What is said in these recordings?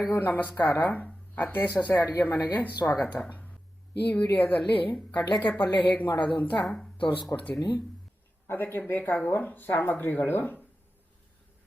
ನಮಸ್ಕಾರ. ಅತ್ತೆ, ಸೊಸೆ, ಅಡುಗೆ ಮನೆಗೆ ಸ್ವಾಗತ. ಈ ವಿಡಿಯೋದಲ್ಲಿ ಕಡಲೆಕಾಯಿ ಪಲ್ಯ ಹೇಗೆ ಮಾಡೋದು ಅಂತ ತೋರಿಸ್ಕೊಡ್ತೀನಿ. ಅದಕ್ಕೆ ಬೇಕಾಗುವ ಸಾಮಗ್ರಿಗಳು.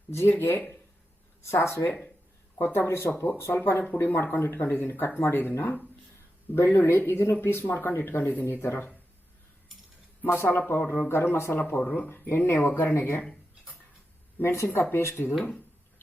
ಜೀರಿಗೆ, ಸಾಸಿವೆ, ಕೊತ್ತಂಬರಿ ಸೊಪ್ಪು, ಸ್ವಲ್ಪನೇ ಪುಡಿ ಮಾಡ್ಕೊಂಡು ಇಟ್ಕೊಂಡಿದ್ದೀನಿ ಕಟ್ ಮಾಡಿ ಇದನ್ನು. ಬೆಳ್ಳುಳ್ಳಿ, ಇದನ್ನು ಪೀಸ್ ಮಾಡ್ಕೊಂಡು ಇಟ್ಕೊಂಡಿದ್ದೀನಿ ಈ ಥರ ಮಸಾಲ ಪೌಡ್ರು ಗರಂ ಮಸಾಲ ಪೌಡ್ರು ಎಣ್ಣೆ, ಒಗ್ಗರಣೆಗೆ. ಮೆಣಸಿನ್ಕಾಯಿ ಪೇಸ್ಟ್ ಇದು.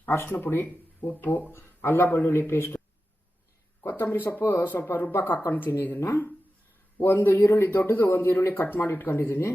ಅರಿಶಿನ ಪುಡಿ, ಉಪ್ಪು. ಅಲ್ಲ ಬೆಳ್ಳುಳ್ಳಿ ಪೇಸ್ಟ್ ಕೊತ್ತಂಬರಿ ಸೊಪ್ಪು ಸ್ವಲ್ಪ ರುಬ್ಬಕ್ಕೆ ಹಾಕ್ಕೊಳ್ತೀನಿ ಇದನ್ನು. ಒಂದು ಈರುಳ್ಳಿ ದೊಡ್ಡದು, ಒಂದು ಈರುಳ್ಳಿ ಕಟ್ ಮಾಡಿ ಇಟ್ಕೊಂಡಿದ್ದೀನಿ.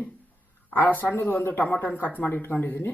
ಆ ಸಣ್ಣದು ಒಂದು ಟೊಮೊಟೊನ ಕಟ್ ಮಾಡಿ ಇಟ್ಕೊಂಡಿದ್ದೀನಿ.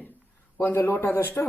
ಒಂದು ಲೋಟದಷ್ಟು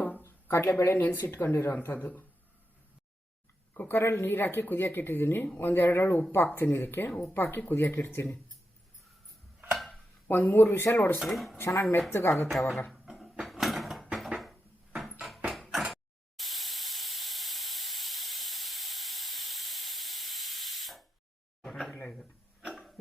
ಕಡಲೆಬೇಳೆ ನೆನೆಸಿಟ್ಕೊಂಡಿರೋ ಅಂಥದ್ದು ಕುಕ್ಕರಲ್ಲಿ ನೀರು ಹಾಕಿ ಕುದಿಯೋಕೆ ಇಟ್ಟಿದ್ದೀನಿ. ಒಂದೆರಡು ಉಪ್ಪು ಹಾಕ್ತೀನಿ ಇದಕ್ಕೆ. ಉಪ್ಪು ಹಾಕಿ ಕುದಿಯೋಕೆ ಇಡ್ತೀನಿ. ಒಂದು ಮೂರು ವಿಷಲ್ ಹೊಡಿಸ್ರಿ ಚೆನ್ನಾಗಿ ಮೆತ್ತಗಾಗುತ್ತೆ ಅವಾಗ.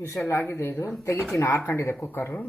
ವಿಷಲ್ ಆಗಿದೆ ಇದು. ತೆಗಿತೀನಿ ಹಾಕೊಂಡಿದೆ ಕುಕ್ಕರು.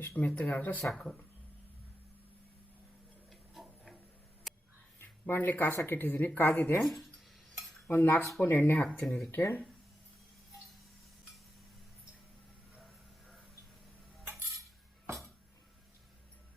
ಇಷ್ಟು ಮೆತ್ತಗಾದ್ರೆ ಸಾಕು. ಬಾಣಲಿ ಕಾಸಾಕಿಟ್ಟಿದ್ದೀನಿ ಕಾದಿದೆ. ಒಂದು ನಾಲ್ಕು ಸ್ಪೂನ್ ಎಣ್ಣೆ ಹಾಕ್ತೀನಿ ಇದಕ್ಕೆ.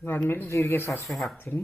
ಅದಾದಮೇಲೆ ಜೀರಿಗೆ ಸಾಸಿವೆ ಹಾಕ್ತೀನಿ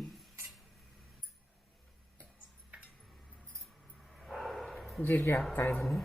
ಜೀರಿಗೆ ಹಾಕ್ತಾ ಇದ್ದೀನಿ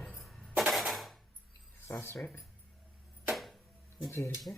ಸಾಸಿವೆ ಜೀರಿಗೆ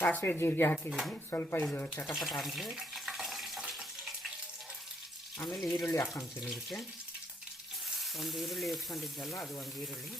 ಸಾಸಿವೆ ಜೀರಿಗೆ ಹಾಕಿದ್ದೀನಿ ಸ್ವಲ್ಪ ಇದು ಚಟಪಟ ಅಂದರೆ ಆಮೇಲೆ ಈರುಳ್ಳಿ ಹಾಕ್ಕೊತೀನಿ ಇದಕ್ಕೆ ಒಂದು ಈರುಳ್ಳಿ ಇಟ್ಕೊಂಡಿದ್ದಲ್ಲ ಅದು ಒಂದು ಈರುಳ್ಳಿ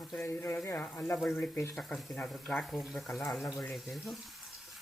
ಮತ್ತು ಇದರೊಳಗೆ ಅಲ್ಲ ಬೆಳ್ಳುಳ್ಳಿ ಪೇಸ್ಟ್ ಹಾಕ್ಕೊಂತೀನಿ ಅದ್ರ ಘಾಟ್ ಹೋಗಬೇಕಲ್ಲ, ಅಲ್ಲ ಬೆಳ್ಳುಳ್ಳಿ ತೆಗೆದು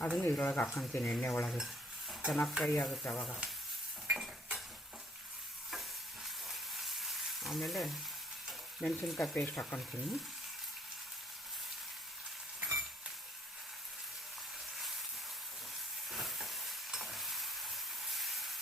ಅದನ್ನು ಇದರೊಳಗೆ ಹಾಕ್ಕೊಂತೀನಿ ಎಣ್ಣೆ ಒಳಗೆ. ಚೆನ್ನಾಗಿ ಫ್ರೈ ಆಗುತ್ತೆ ಅವಾಗ. ಆಮೇಲೆ ಮೆಣಸಿನ್ಕಾಯಿ ಪೇಸ್ಟ್ ಹಾಕ್ಕೊತೀನಿ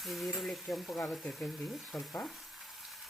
ಈ ಈರುಳ್ಳಿ ಕೆಂಪಗಾಗುತ್ತೆ ಜಲ್ದಿ ಸ್ವಲ್ಪ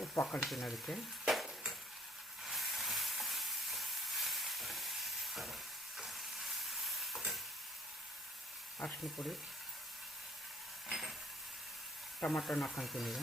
ಉಪ್ಪು ಹಾಕ್ಕೊಳ್ತೀನಿ ಅದಕ್ಕೆ. ಅರ್ಶಿನ ಪುಡಿ ಟೊಮಟೊನ ಹಾಕ್ಕೊಂತೀನಿ ಈಗ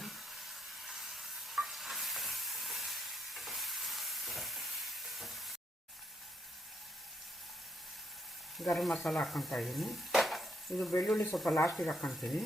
ಗರಂ ಮಸಾಲ ಹಾಕ್ಕೊತಾ ಇದ್ದೀನಿ. ಇದು ಬೆಳ್ಳುಳ್ಳಿ ಸ್ವಲ್ಪ ಲಾಸ್ಟಿಗೆ ಹಾಕ್ಕೊತೀನಿ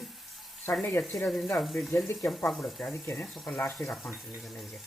ಸಣ್ಣಗೆ ಹೆಚ್ಚಿರೋದ್ರಿಂದ ಅದು ಜಲ್ದಿ ಕೆಂಪಾಗ್ಬಿಡುತ್ತೆ. ಅದಕ್ಕೇ ಸ್ವಲ್ಪ ಲಾಸ್ಟಿಗೆ ಹಾಕ್ಕೊತೀನಿ ಇದನ್ನ ಹೀಗೆ.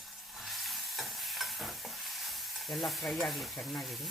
ಎಲ್ಲ ಫ್ರೈ ಆಗಲಿ, ಚೆನ್ನಾಗಿದೆ.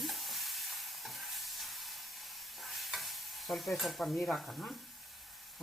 ಸ್ವಲ್ಪ ಸ್ವಲ್ಪ ನೀರು ಹಾಕೋಣ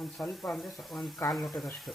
ಒಂದು ಸ್ವಲ್ಪ ಅಂದರೆ ಒಂದು ಕಾಲು ಲೋಟದಷ್ಟು.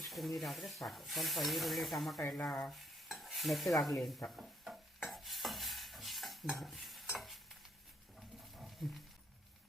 ಇಷ್ಟು ನೀರಾದರೆ ಸಾಕು. ಸ್ವಲ್ಪ ಈರುಳ್ಳಿ, ಟೊಮೊಟೊ ಎಲ್ಲ ಮೆತ್ತಗಾಗಲಿ ಅಂತ.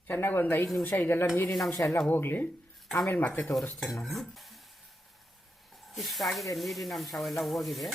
ಚೆನ್ನಾಗಿ ಒಂದು ಐದು ನಿಮಿಷ ಇದೆಲ್ಲ ನೀರಿನ ಅಂಶ ಎಲ್ಲ ಹೋಗಲಿ. ಆಮೇಲೆ ಮತ್ತೆ ತೋರಿಸ್ತೀನಿ ನಾನು. ಇಷ್ಟಾಗಿದೆ ನೀರಿನ ಅಂಶ ಅವೆಲ್ಲ ಹೋಗಿದೆ.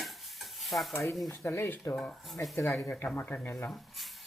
ಸಾಕು, ಐದು ನಿಮಿಷದಲ್ಲೇ ಇಷ್ಟು ಮೆತ್ತಗಾಗಿದೆ ಟೊಮಟೊನೆಲ್ಲ.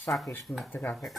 ಸಾಕು, ಇಷ್ಟು ಮೆತ್ತಗಾಗೆ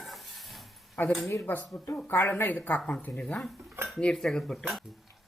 ಅದ್ರ ನೀರು ಬಸ್ಬಿಟ್ಟು ಕಾಳನ್ನು ಇದಕ್ಕೆ ಹಾಕ್ಕೊತೀನಿ ಈಗ. ನೀರು ತೆಗೆದ್ಬಿಟ್ಟು.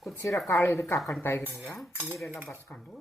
ಕುದಿಸಿರೋ ಕಾಳು ಇದಕ್ಕೆ ಹಾಕ್ಕೊತಾ ಇದ್ದೀನಿ ಈಗ. ನೀರೆಲ್ಲ ಬಸ್ಕೊಂಡು.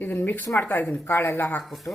ಇದನ್ನು ಮಿಕ್ಸ್ ಮಾಡ್ತಾ ಇದ್ದೀನಿ, ಕಾಳೆಲ್ಲ ಹಾಕ್ಬಿಟ್ಟು.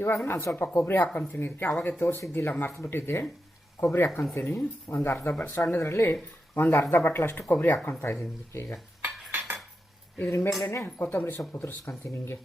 ಇವಾಗ ನಾನು ಸ್ವಲ್ಪ ಕೊಬ್ಬರಿ ಹಾಕ್ಕೊತೀನಿ ಇದಕ್ಕೆ. ಅವಾಗೆ ತೋರಿಸಿದ್ದಿಲ್ಲ, ಮರ್ತುಬಿಟ್ಟಿದ್ದೆ. ಕೊಬ್ಬರಿ ಹಾಕ್ಕೊತೀನಿ ಒಂದು ಅರ್ಧ ಬ ಸಣ್ಣದರಲ್ಲಿ ಒಂದು ಅರ್ಧ ಬಟ್ಲಷ್ಟು ಕೊಬ್ಬರಿ ಹಾಕ್ಕೊತಾ ಇದ್ದೀನಿ ಇದಕ್ಕೆ ಈಗ. ಇದ್ರ ಮೇಲೇ ಕೊತ್ತಂಬರಿ ಸೊಪ್ಪು ಉದುರಿಸ್ಕೊತೀನಿ ಹಿಂಗೆ.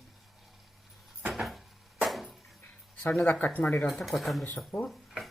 ಸಣ್ಣದಾಗಿ ಕಟ್ ಮಾಡಿರೋಂಥ ಕೊತ್ತಂಬರಿ ಸೊಪ್ಪು.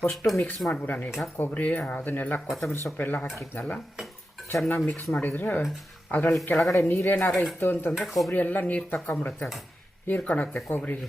ಫಸ್ಟು ಮಿಕ್ಸ್ ಮಾಡಿಬಿಡೋಣ ಈಗ. ಕೊಬ್ಬರಿ, ಅದನ್ನೆಲ್ಲ ಕೊತ್ತಂಬರಿ ಸೊಪ್ಪು ಎಲ್ಲ ಹಾಕಿದ್ನಲ್ಲ, ಚೆನ್ನಾಗಿ ಮಿಕ್ಸ್ ಮಾಡಿದರೆ ಅದರಲ್ಲಿ ಕೆಳಗಡೆ ನೀರೇನಾರ ಇತ್ತು ಅಂತಂದರೆ ಕೊಬ್ಬರಿ ಎಲ್ಲ ನೀರು ತಕ್ಕೊಂಬಿಡುತ್ತೆ ಅದು. ಹೀರ್ಕೊಳತ್ತೆ ಕೊಬ್ಬರಿಗೆ.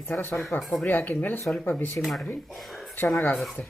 ಈ ಥರ ಸ್ವಲ್ಪ ಕೊಬ್ಬರಿ ಹಾಕಿದ ಮೇಲೆ ಸ್ವಲ್ಪ ಬಿಸಿ ಮಾಡಿರಿ. ಚೆನ್ನಾಗಾಗುತ್ತೆ.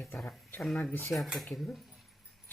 ಈ ಥರ ಚೆನ್ನಾಗಿ ಬಿಸಿ ಹಾಕಬೇಕಿದ್ದು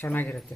ಚೆನ್ನಾಗಿರುತ್ತೆ.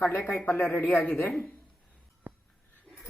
ಕಡಲೆಕಾಯಿ ಪಲ್ಯ ರೆಡಿಯಾಗಿದೆ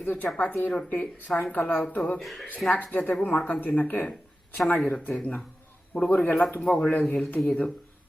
ಇದು ಚಪಾತಿ, ರೊಟ್ಟಿ, ಸಾಯಂಕಾಲ ಹೊತ್ತು ಸ್ನ್ಯಾಕ್ಸ್ ಜೊತೆಗೂ ಮಾಡ್ಕೊಂಡು ತಿನ್ನೋಕ್ಕೆ ಚೆನ್ನಾಗಿರುತ್ತೆ ಇದನ್ನ. ಹುಡುಗರಿಗೆಲ್ಲ ತುಂಬ ಒಳ್ಳೆಯದು ಹೆಲ್ತಿಗೆ ಇದು.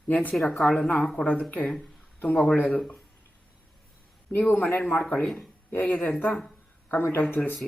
ನೆನೆಸಿರೋ ಕಾಳನ್ನು ಕೊಡೋದಕ್ಕೆ ತುಂಬ ಒಳ್ಳೆಯದು ನೀವು ಮನೇಲಿ ಮಾಡ್ಕೊಳ್ಳಿ ಹೇಗಿದೆ ಅಂತ ಕಮೆಂಟಲ್ಲಿ ತಿಳಿಸಿ.